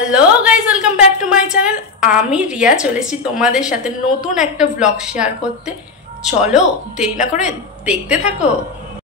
Hello guys welcome back to my channel আমি রিয়া চলেছি তোমাদের সাথে নতুন একটা ব্লগ শেয়ার করতে। চলো, দেরি না করে দেখতে থাকো।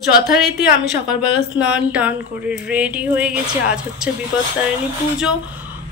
যথারীতি আমি সকালবেলা স্নান টান করে রেডি হয়ে গেছি। আজ হচ্ছে বিপত্তারিণী পুজো।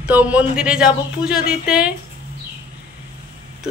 তো মন্দিরে যাব পুজো দিতে। তো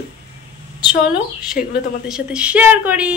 চলো, সেগুলো তোমাদের সাথে শেয়ার করি।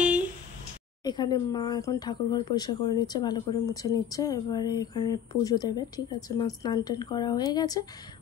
এখানে মা এখন ঠাকুর ঘর পরিষ্কার করে নিচ্ছে, ভালো করে মুছে নিচ্ছে। এবারে এখানে পুজো দেবে, ঠিক আছে? মা স্নান টান করা হয়ে গেছে,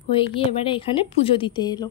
হয়ে গিয়ে এবারে এখানে পুজো দিতে এলো।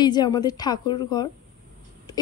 এই যে আমাদের ঠাকুর ঘর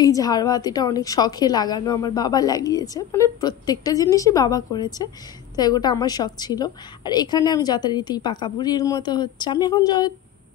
এই ঝাড়বাতিটা অনেক শখে লাগানো আমার বাবা লাগিয়েছে। মানে প্রত্যেকটা জিনিসই বাবা করেছে তো এগোটা আমার শখ ছিল। আর এখানে আমি যথারীতি পাকা বুড়ির মতো হচ্ছে। আমি এখন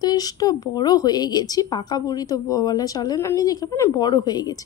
যথেষ্ট বড় হয়ে গেছি। পাকা বুড়ি তো বলা চলে না নিজেকে মানে বড় হয়ে গেছি।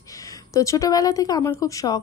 তো ছোটোবেলা থেকে আমার খুব শখ।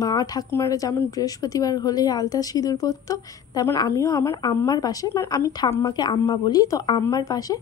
মা ঠাকুমারা যেমন বৃহস্পতিবার হলেই আলতা সিঁদুর পরতো, তেমন আমিও আমার আম্মার পাশে মানে আমি ঠাম্মাকে আম্মা বলি, তো আম্মার পাশে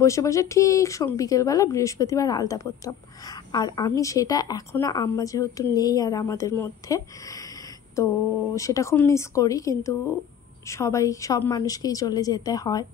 বসে বসে ঠিক বিকেলবেলা বৃহস্পতিবার আলতা পরতাম। আর আমি সেটা এখনও আম্মা যেহেতু নেই আর আমাদের মধ্যে, তো সেটা খুব মিস করি, কিন্তু সবাই, সব মানুষকেই চলে যেতে হয়।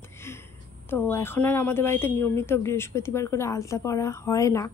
তো এখন আর আমাদের বাড়িতে নিয়মিত বৃহস্পতিবার করে আলতা পরা হয় না।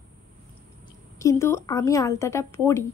কিন্তু আমি আলতাটা পরি।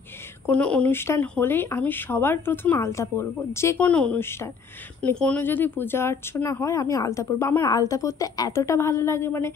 কোনো অনুষ্ঠান হলেই আমি সবার প্রথম আলতা পরবো যে কোনো অনুষ্ঠান। মানে কোনো যদি পূজা অর্চনা হয়, আমি আলতা পরবো। আমার আলতা পরতে এতটা ভালো লাগে মানে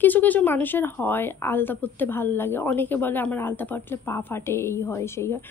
কিছু কিছু মানুষের হয় আলতা পরতে ভালো লাগে। অনেকে বলে আমার আলতা পরলে পা ফাটে, এই হয়, সেই হয়।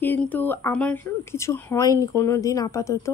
কিন্তু আমার কিছু হয়নি কোনো দিন আপাতত।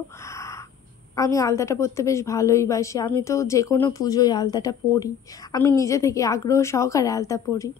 আমি আলতাটা পরতে বেশ ভালোই বাসি। আমি তো যে কোনো পুজোয় আলতাটা পরি। আমি নিজে থেকে আগ্রহ সহকারে আলতা পরি।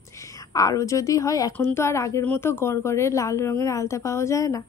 আরও যদি হয়, এখন তো আর আগের মতো গড়গড়ে লাল রঙের আলতা পাওয়া যায় না।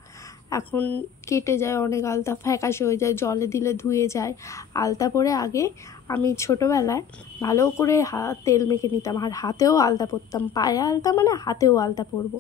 এখন কেটে যায়, অনেক আলতা ফ্যাকাশে হয়ে যায়, জলে দিলে ধুয়ে যায়। আলতা পরে আগে আমি ছোটোবেলায় ভালো করে হাত তেল মেখে নিতাম। আর হাতেও আলতা পরতাম। পায়ে আলতা মানে হাতেও আলতা পরবো।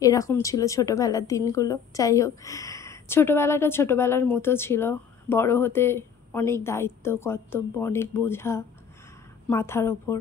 এরকম ছিল ছোটোবেলার দিনগুলো। যাই হোক, ছোটোবেলাটা ছোটোবেলার মতো ছিল। বড় হতে অনেক দায়িত্ব, কর্তব্য, অনেক বোঝা মাথার ওপর।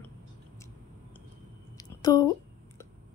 তো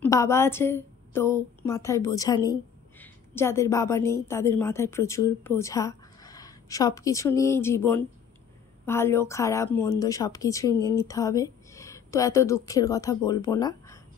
বাবা আছে, তো মাথায় বোঝা নেই। যাদের বাবা নেই, তাদের মাথায় প্রচুর বোঝা। সব কিছু নিয়েই জীবন ভালো, খারাপ, মন্দ সব কিছুই নিয়ে নিতে হবে। তো এত দুঃখের কথা বলব না।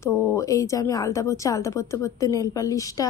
তো এই যে আমি আলতা পরছি আলতা পরতে পরতে নেল পালিশটা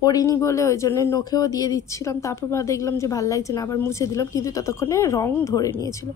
পরিনি বলে ওই জন্য নখেও দিয়ে দিচ্ছিলাম। তারপর দেখলাম যে ভালো লাগছে না, আবার মুছে দিলাম। কিন্তু ততক্ষণে রং ধরে নিয়েছিল।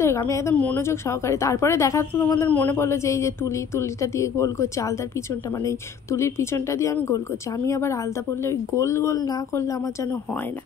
হোক, আমি একদম মনোযোগ সহকারে, তারপরে দেখা তো তোমাদের মনে পড়ল যে এই যে তুলি, তুলিটা দিয়ে গোল করছে, আলতার পিছনটা মানে এই তুলির পিছনটা দিয়ে আমি গোল করছি। আমি আবার আলতা পড়লে ওই গোল গোল না করলে আমার যেন হয় না।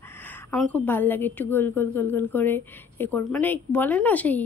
আমার খুব ভালো লাগে একটু গোল গোল গোল গোল করে এ কর মানে বলে না সেই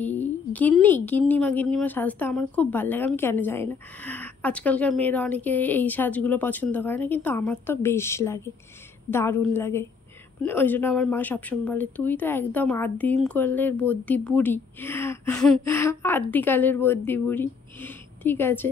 গিন্নি, গিন্নিমা গিন্নিমা সাজতে আমার খুব ভালো লাগে, আমি কেন জানি না। আজকালকার মেয়েরা অনেকে এই সাজগুলো পছন্দ করে না, কিন্তু আমার তো বেশ লাগে, দারুণ লাগে। মানে ওই জন্য আমার মা সবসময় বলে, তুই তো একদম আদিম করলের বদ্যি বুড়ি আদিকালের বদ্যি বুড়ি। ঠিক আছে,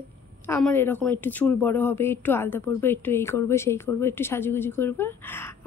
আমার এরকম একটু চুল বড় হবে, একটু আলাদা পরবো, একটু এই করব, সেই করব, একটু সাজুগুজু করব,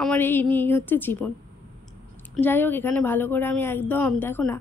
আমার এই নিয়েই হচ্ছে জীবন। যাই হোক, এখানে ভালো করে আমি একদম, দেখো না,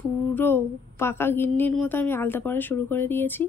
পুরো পাকা গিন্নির মতো আমি আলতা পরা শুরু করে দিয়েছি।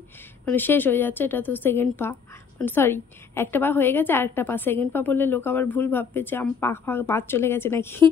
মানে শেষ হয়ে যাচ্ছে, এটা তো সেকেন্ড পা। মানে সরি একটা পা হয়ে গেছে আর একটা পা। সেকেন্ড পা বললে লোক আবার ভুল ভাববে যে আমার পা ফা বাদ চলে গেছে নাকি।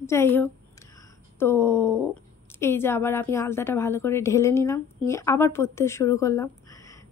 যাই হোক, তো এই যে আবার আমি আলতাটা ভালো করে ঢেলে নিলাম, নিয়ে আবার পরতে শুরু করলাম।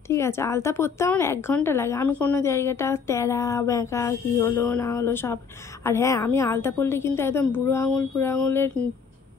ঠিক আছে আলতা পরতে আমার এক ঘণ্টা লাগে। আমি কোনো জায়গাটা তেরা, ব্যাঁকা, কী হলো, না হলো, সব আর হ্যাঁ আমি আলতা পরলে কিন্তু একদম বুড়ো আঙুল পুরো আঙুলের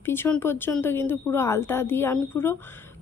পিছন পর্যন্ত কিন্তু পুরো আলতা দিয়ে আমি পুরো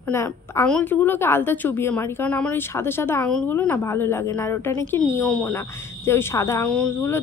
মানে আঙুলগুলোকে আলতা চুবিয়ে মারি। কারণ আমার ওই সাদা সাদা আঙুলগুলো না ভালো লাগে না, আর ওটা নাকি নিয়মও না যে ওই সাদা আঙুলগুলো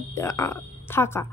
থাকা।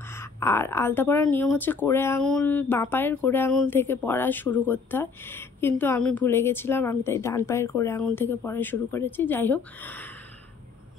আর আলতা পড়ার নিয়ম হচ্ছে কোড়ে আঙুল, বাঁ পায়ের কোড়ে আঙুল থেকে পড়া শুরু করতে হয়। কিন্তু আমি ভুলে গেছিলাম, আমি তাই ডান পায়ের কোড়ে আঙুল থেকে পড়া শুরু করেছি। যাই হোক,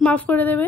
মাফ করে দেবে।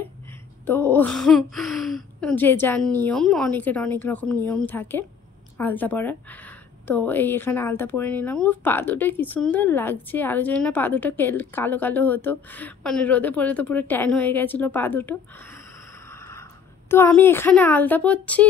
তো যে যার নিয়ম, অনেকের অনেক রকম নিয়ম থাকে আলতা পড়ার তো এই এখানে আলতা পরে নিলাম। ও পা দুটো কী সুন্দর লাগছে। আরও যদি না পা দুটো কালো কালো হতো মানে রোদে পড়ে তো পুরো ট্যান হয়ে গেছিল পা দুটো। তো আমি এখানে আলটা পরছি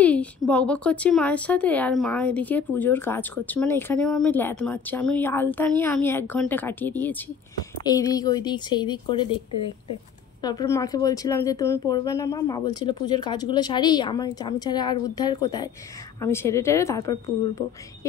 বকবক করছি মায়ের সাথে, আর মা এদিকে পুজোর কাজ করছে। মানে এখানেও আমি ল্যাদ মারছি। আমি ওই আলতা নিয়ে আমি এক ঘণ্টা কাটিয়ে দিয়েছি। এই দিক ওই দিক সেই দিক করে দেখতে দেখতে। তারপর মাকে বলছিলাম যে, তুমি পড়বে না মা? মা বলছিল, পুজোর কাজগুলো সারি আমার আমি ছাড়া আর উদ্ধার কোথায়? আমি সেরে টেরে তারপর পড়ব।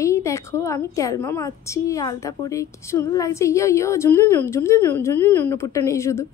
এই দেখো, আমি ক্যালমা মারছি, আলতা পরে, কি সুন্দর লাগছে। ইয়ো ইয়ো ঝুমঝুম ঝুম ঝুমঝুম ঝুম ঝুমঝুম ঝুম, নুপুরটা নেই শুধু।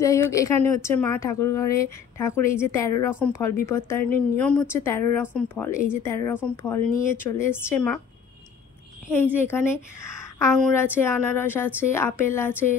যাই হোক, এখানে হচ্ছে মা ঠাকুর ঘরে, ঠাকুর এই যে তেরো রকম ফল বিপত্তারণের নিয়ম হচ্ছে তেরো রকম ফল। এই যে তেরো রকম ফল নিয়ে চলে এসছে মা। এই যে এখানে আঙুর আছে, আনারস আছে, আপেল আছে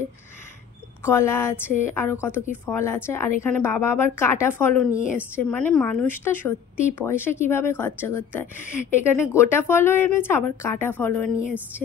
কলা আছে আরও কত কি ফল আছে, আর এখানে বাবা আবার কাটা ফলও নিয়ে এসছে। মানে মানুষটা সত্যি পয়সা কীভাবে খরচা করতে হয়? এখানে গোটা ফলও এনেছে, আবার কাটা ফলও নিয়ে এসছে।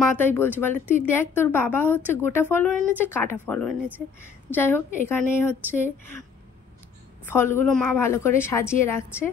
মা তাই বলছে, বলে, তুই দেখ, তোর বাবা হচ্ছে গোটা ফলও এনেছে, কাটা ফলও এনেছে। যাই হোক, এখানে হচ্ছে ফলগুলো মা ভালো করে সাজিয়ে রাখছে।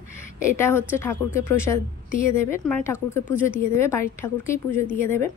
এটা হচ্ছে ঠাকুরকে প্রসাদ দিয়ে দেবে মানে ঠাকুরকে পুজো দিয়ে দেবে, বাড়ির ঠাকুরকেই পুজো দিয়ে দেবে।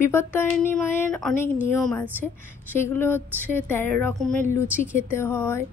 বিপত্তারিণী মায়ের অনেক নিয়ম আছে, সেগুলো হচ্ছে তেরো রকমের লুচি খেতে হয়,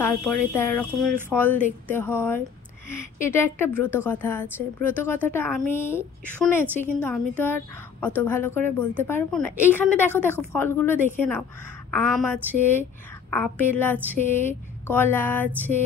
তারপরে তেরো রকমের ফল দেখতে হয় এটা একটা ব্রত কথা আছে। ব্রত কথাটা আমি শুনেছি, কিন্তু আমি তো আর অত ভালো করে বলতে পারব না। এইখানে দেখো দেখো, ফলগুলো দেখে নাও। আম আছে, আপেল আছে, কলা আছে,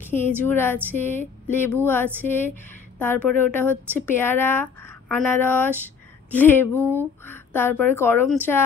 খেজুর আছে, লেবু আছে, তারপরে ওটা হচ্ছে পেয়ারা, আনারস লেবু, তারপরে করম চা,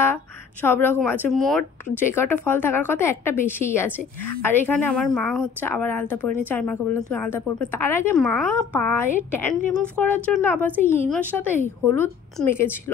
সব রকম আছে। মোট যে কটা ফল থাকার কথা একটা বেশিই আছে। আর এখানে আমার মা হচ্ছে আবার আলতা পরে নিচ্ছে আমি মাকে বললাম, তুমি আলতা পরবে? তার আগে মা পায়ে ট্যান রিমুভ করার জন্য আবার সেই হিঙোর সাথে হলুদ মেখেছিল।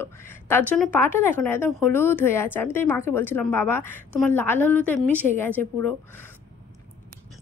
তার জন্য পাটা দেখো না, একদম হলুদ হয়ে আছে। আমি তাই মাকে বলছিলাম, বাবা, তোমার লাল হলুদে মিশে গেছে পুরো।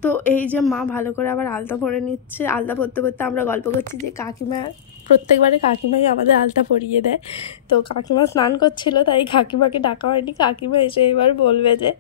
তো এই যে মা ভালো করে আবার আলতা পরে নিচ্ছে। আলতা পরতে পরতে আমরা গল্প করছি যে কাকিমা প্রত্যেকবারে কাকিমাই আমাদের আলতা পরিয়ে দেয়। তো কাকিমা স্নান করছিল, তাই কাকিমাকে ডাকা হয়নি। কাকিমা এসে এবার বলবে যে,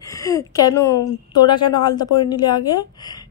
কেন? তোরা কেন আলতা পরে নিলে আগে?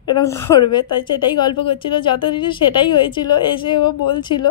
এরকম করবে। তাই সেটাই গল্প করছিল। যতদিন সেটাই হয়েছিল, এসে ও বলছিল।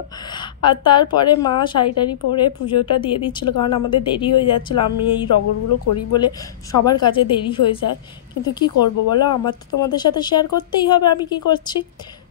আর তারপরে মা শাড়ি টাড়ি পরে পুজোটা দিয়ে দিচ্ছিল, কারণ আমাদের দেরি হয়ে যাচ্ছিল। আমি এই রগরগুলো করি বলে সবার কাছে দেরি হয়ে যায়। কিন্তু কি করব বলো? আমার তো তোমাদের সাথে শেয়ার করতেই হবে, আমি কি করছি?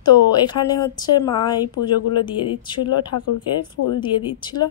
তো এখানে হচ্ছে মা এই পুজোগুলো দিয়ে দিচ্ছিল, ঠাকুরকে ফুল দিয়ে দিচ্ছিল।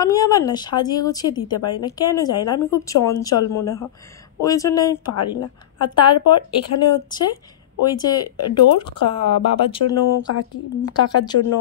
আমি আবার না সাজিয়ে গুছিয়ে দিতে পারি না, কেন যাই না, আমি খুব চঞ্চল মনে হয়, ওই জন্য আমি পারি না। আর তারপর এখানে হচ্ছে ওই যে ডোর বাবার জন্য, কাকি, কাকার জন্য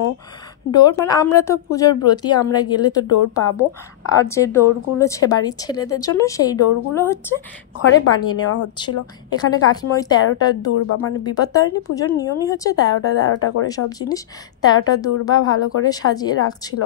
ডোর মানে আমরা তো পুজোর ব্রতী, আমরা গেলে তো ডোর পাবো। আর যে ডোরগুলো ছে বাড়ির ছেলেদের জন্য, সেই ডোরগুলো হচ্ছে ঘরে বানিয়ে নেওয়া হচ্ছিল। এখানে কাকিমা ওই তেরোটা দূর্বা মানে বিপদ বিপত্তারিণী পুজোর নিয়মই হচ্ছে তেরোটা তেরোটা করে সব জিনিস, তেরোটা দূর্বা ভালো করে সাজিয়ে রাখছিল।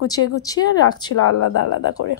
গুছিয়ে গুছিয়ে রাখছিল আলাদা আলাদা করে।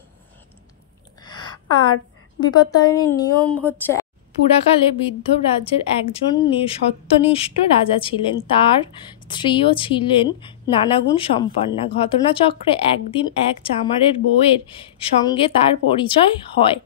আর বিপত্তারিণীর নিয়ম হচ্ছে পুরাকালে বৃদ্ধ রাজ্যের একজন সত্যনিষ্ঠ রাজা ছিলেন। তার স্ত্রীও ছিলেন নানাগুণ সম্পন্না। ঘটনাচক্রে একদিন এক চামারের বউয়ের সঙ্গে তার পরিচয় হয়।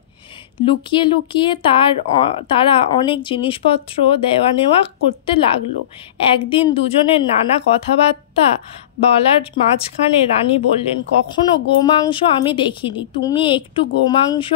লুকিয়ে লুকিয়ে তার তারা অনেক জিনিসপত্র দেওয়া নেওয়া করতে লাগল। একদিন দুজনের নানা কথাবার্তা বলার মাঝখানে রানী বললেন, কখনো গোমাংস আমি দেখিনি। তুমি একটু গোমাংস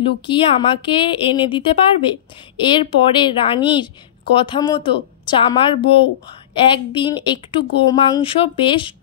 লুকিয়ে আমাকে এনে দিতে পারবে? এরপরে রানীর কথা মতো চামার বউ একদিন একটু গোমাংস বেশ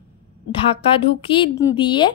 ঢাকাঢুকি দিয়ে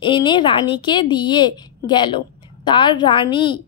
এনে রানীকে দিয়ে গেল। তার রানী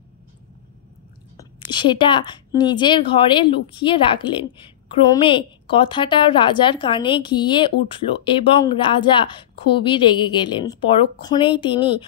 সেটা নিজের ঘরে লুকিয়ে রাখলেন। ক্রমে কথাটা রাজার কানে গিয়ে উঠল এবং রাজা খুবই রেগে গেলেন। পরক্ষণেই তিনি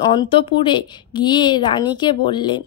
অন্তপুরে গিয়ে রানীকে বললেন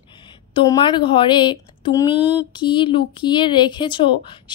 তোমার ঘরে তুমি কি লুকিয়ে রেখেছ,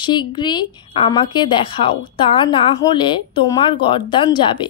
শীঘ্রই আমাকে দেখাও। তা না হলে তোমার গরদান যাবে।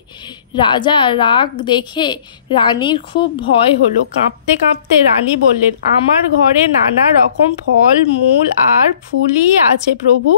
রাজা রাগ দেখে রানীর খুব ভয় হলো। কাঁপতে কাঁপতে রানী বললেন, আমার ঘরে নানা রকম ফল, মূল আর ফুলই আছে প্রভু।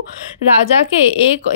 রাজাকে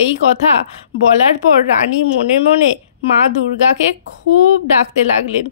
এই কথা বলার পর রানী মনে মনে মা দুর্গাকে খুব ডাকতে লাগলেন।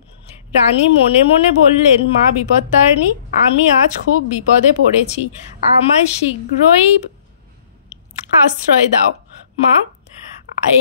রানী মনে মনে বললেন, মা বিপত্তারিণী, আমি আজ খুব বিপদে পড়েছি। আমায় শীঘ্রই আশ্রয় দাও। মা,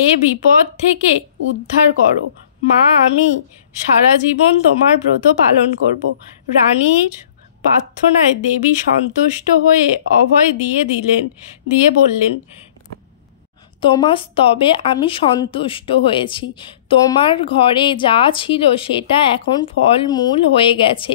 এ বিপদ থেকে উদ্ধার করো। মা, আমি সারা জীবন তোমার ব্রত পালন করব। রানীর প্রার্থনায় দেবী সন্তুষ্ট হয়ে অভয় দিয়ে দিলেন, দিয়ে বললেন তোমার স্তবে আমি সন্তুষ্ট হয়েছি। তোমার ঘরে যা ছিল সেটা এখন ফলমূল হয়ে গেছে।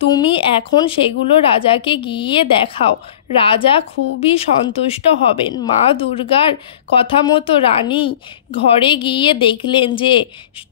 তুমি এখন সেগুলো রাজাকে গিয়ে দেখাও। রাজা খুবই সন্তুষ্ট হবেন। মা দুর্গার কথা মতো রানী ঘরে গিয়ে দেখলেন যে,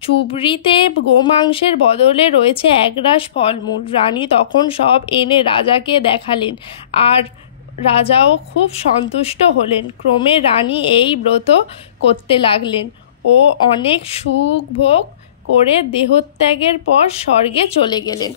চুবড়িতে গোমাংসের বদলে রয়েছে একরাশ ফলমূল। রানী তখন সব এনে রাজাকে দেখালেন। আর রাজাও খুব সন্তুষ্ট হলেন। ক্রমে রানী এই ব্রত করতে লাগলেন ও অনেক সুখ ভোগ করে দেহত্যাগের পর স্বর্গে চলে গেলেন।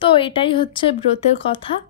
তো এটাই হচ্ছে ব্রতের কথা।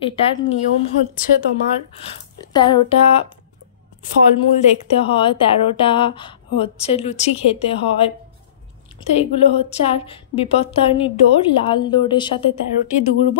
এটার নিয়ম হচ্ছে তোমার তেরোটা ফলমূল দেখতে হয়, তেরোটা হচ্ছে লুচি খেতে হয় তো এইগুলো হচ্ছে, আর বিপত্তারিণী ডোর, লাল ডোরের সাথে তেরোটি দুর্ব,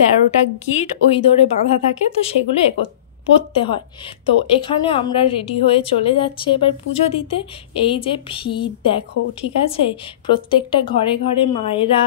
তেরোটা গিট ওই দোরে বাঁধা থাকে, তো সেগুলো এক পড়তে হয়। তো এখানে আমরা রেডি হয়ে চলে যাচ্ছে এবার পুজো দিতে। এই যে ভিড় দেখো, ঠিক আছে? প্রত্যেকটা ঘরে ঘরে মায়েরা,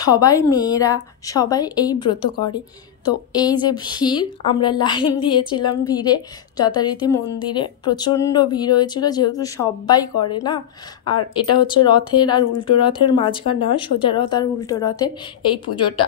সবাই মেয়েরা, সবাই এই ব্রত করে। তো এই যে ভিড়, আমরা লাইন দিয়েছিলাম ভিড়ে, যথারীতি মন্দিরে। প্রচণ্ড ভিড় হয়েছিল, যেহেতু সবাই করে না। আর এটা হচ্ছে রথের আর উল্টো রথের মাঝখানে হয় সোজা রথ আর উল্টো রথের এই পুজোটা।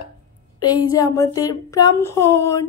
এই যে আমাদের ব্রাহ্মণ।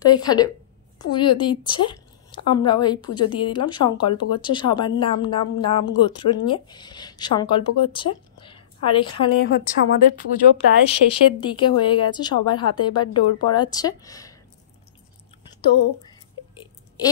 তো এখানে পুজো দিচ্ছে। আমরাও এই পুজো দিয়ে দিলাম। সংকল্প করছে সবার নাম নাম নাম, গোত্র নিয়ে সংকল্প করছে। আর এখানে হচ্ছে আমাদের পুজো প্রায় শেষের দিকে হয়ে গেছে, সবার হাতে এবার ডোর পড়াচ্ছে। তো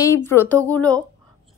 এই ব্রতগুলো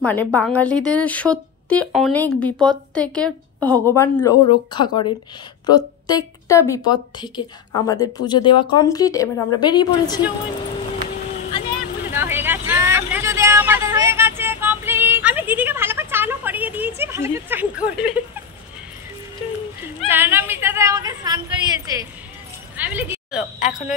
মানে বাঙালিদের সত্যি অনেক বিপদ থেকে ভগবান রক্ষা করেন, প্রত্যেকটা বিপদ থেকে। আমাদের পুজো দেওয়া কমপ্লিট এবার আমরা বেরিয়ে পড়েছি।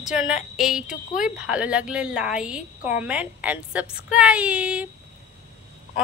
আজকের জন্য এইটুকুই। ভালো লাগলে লাইক কমেন্ট অ্যান্ড সাবস্ক্রাইব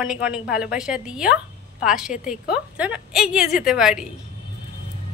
অনেক অনেক ভালোবাসা দিও। পাশে থেকো, যেন এগিয়ে যেতে পারি।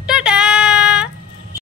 টাটা!